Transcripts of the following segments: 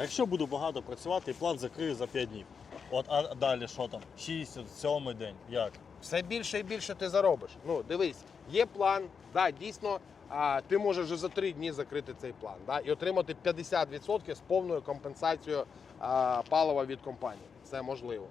А якщо буду багато працювати і план закрию за 5 днів. От, а далі що там? 6, 7 день. Як? все більше і більше ти заробиш. Ну, дивись, є план, да, дійсно, а, ти можеш вже за три дні закрити цей план да, і отримати 50% з повною компенсацією а, палива від компанії. Це можливо,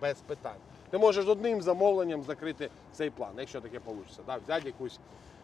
без питань. Ти можеш одним замовленням закрити цей план, якщо таке вийде. Да, взяти якусь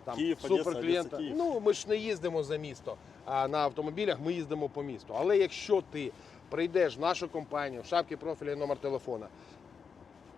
там Київ, Одеса, суперклієнта. Одеса, Київ. Ну, ми ж не їздимо за місто а, на автомобілях, ми їздимо по місту. Але якщо ти прийдеш в нашу компанію, в шапки профіля і номер телефона,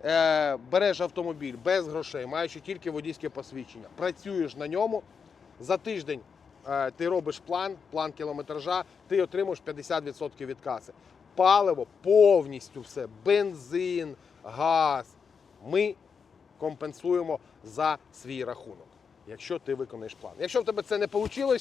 е, береш автомобіль без грошей, маючи тільки водійське посвідчення, працюєш на ньому. За тиждень е, ти робиш план, план кілометража, ти отримуєш 50% від каси. Паливо повністю все, бензин, газ. Ми компенсуємо за свій рахунок, якщо ти виконаєш план. Якщо в тебе це не вийшло,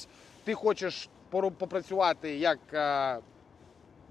ти хочеш попрацювати як е,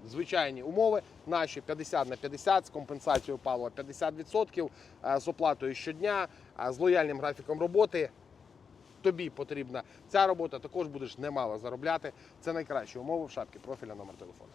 звичайні умови, наші 50 на 50 з компенсацією палива 50%, е, з оплатою щодня, е, з лояльним графіком роботи. Тобі потрібна ця робота, також будеш немало заробляти. Це найкращі умови в шапці профіля номер телефону.